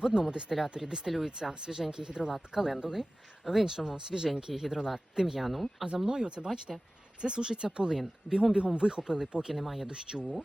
В одному дистиляторі дистилюється свіженький гідролат календули, в іншому свіженький гідролат тим'яну. А за мною, це бачите, це сушиться полин. Бігом-бігом вихопили, поки немає дощу.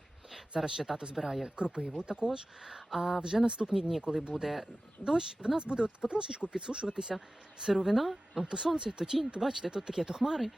Зараз ще тато збирає кропиву також. А вже наступні дні, коли буде дощ, в нас буде от потрошечку підсушуватися сировина, ну, то сонце, то тінь, то бачите, тут таке, то хмари.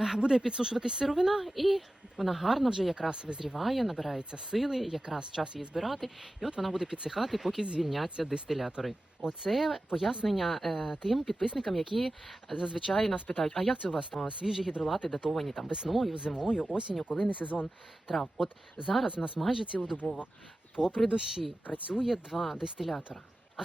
Е, Буде підсушуватись сировина, і вона гарно вже якраз визріває, набирається сили, якраз час її збирати, і от вона буде підсихати, поки звільняться дистилятори. Оце пояснення е, тим підписникам, які зазвичай нас питають: а як це у вас там свіжі гідролати датовані там весною, зимою, осінню, коли не сезон трав? От зараз у нас майже цілодобово, попри дощі, працює два дистилятора. А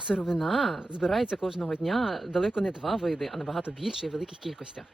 сировина збирається кожного дня далеко не два види, а набагато більше і в великих кількостях.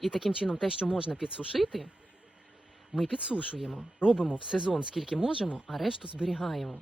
І таким чином, те, що можна підсушити, ми підсушуємо, робимо в сезон скільки можемо, а решту зберігаємо.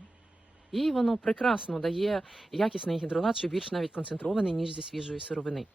І воно прекрасно дає якісний гідролат, що більш навіть концентрований, ніж зі свіжої сировини.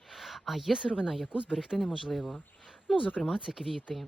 А є сировина, яку зберегти неможливо. Ну, зокрема, це квіти.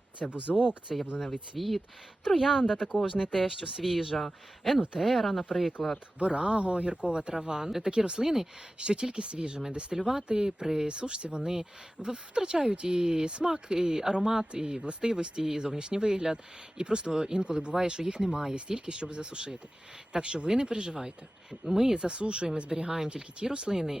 Це бузок, це яблуневий цвіт, троянда також не те, що свіжа, енотера, наприклад, бораго, гіркова трава. Такі рослини, що тільки свіжими дистилювати при сушці вони втрачають і смак, і аромат, і властивості, і зовнішній вигляд. І просто інколи буває, що їх немає стільки, щоб засушити. Так що ви не переживайте. Ми засушуємо і зберігаємо тільки ті рослини,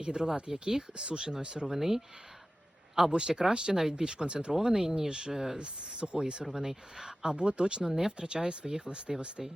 гідролат яких сушеної сировини. Або ще краще, навіть більш концентрований, ніж е, з сухої сировини, або точно не втрачає своїх властивостей.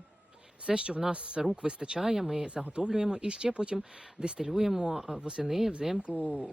Все, що в нас рук вистачає, ми заготовлюємо і ще потім дистилюємо е, восени, взимку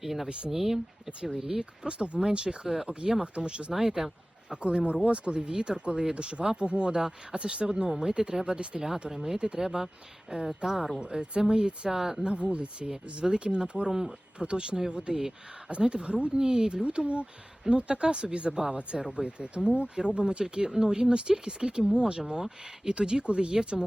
і навесні цілий рік, просто в менших е, об'ємах, тому що знаєте. А коли мороз, коли вітер, коли дощова погода, а це ж все одно мити треба дистилятори, мити треба е, тару. Е, Це миється на вулиці з великим напором проточної води. А знаєте, в грудні і в лютому ну така собі забава це робити. Тому робимо тільки ну рівно стільки, скільки можемо, і тоді, коли є в цьому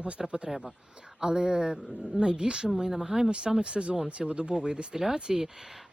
гостра потреба. Але найбільше ми намагаємось саме в сезон цілодобової дистиляції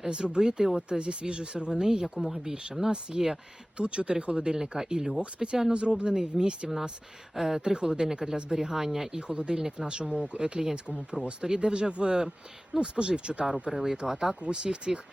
е, зробити от зі свіжої сировини якомога більше. В нас є тут чотири холодильника і льох спеціально зроблений. В місті в нас е, три холодильника для зберігання і холодильник в нашому е, клієнтському просторі, де вже в ну в споживчу тару перелито. А так в усіх цих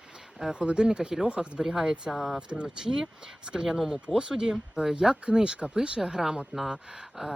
холодильниках і льохах зберігається в темноті, скляному посуді. Як книжка пише грамотна,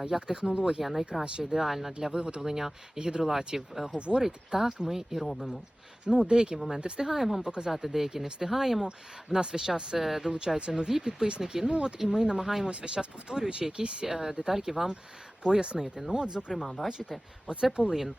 як технологія найкраща, ідеальна для виготовлення гідролатів е, говорить, так ми і робимо. Ну, деякі моменти встигаємо вам показати, деякі не встигаємо. В нас весь час е, долучаються нові підписники. Ну от і ми намагаємось весь час повторюючи якісь е, детальки вам пояснити. Ну, от, зокрема, бачите, оце полин.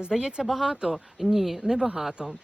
Здається, багато? Ні, не багато.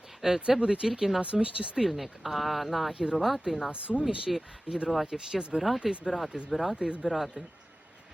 Це буде тільки на суміш чистильник, а на гідролати, на суміші гідролатів ще збирати і збирати, збирати і збирати.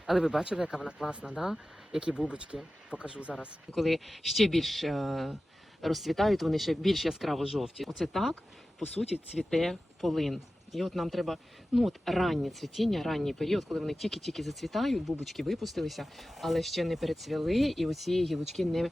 Але ви бачили, яка вона класна, да? Які бубочки покажу зараз. Коли ще більш е, розцвітають, вони ще більш яскраво жовті. Оце так, по суті, цвіте полин. І от нам треба ну от раннє цвітіння, ранній період, коли вони тільки-тільки зацвітають, бубочки випустилися, але ще не перецвіли, і оці гілочки не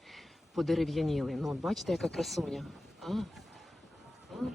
подерев'яніли. Ну, от бачите, яка красуня. А?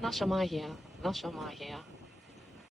Наша магія, наша магія.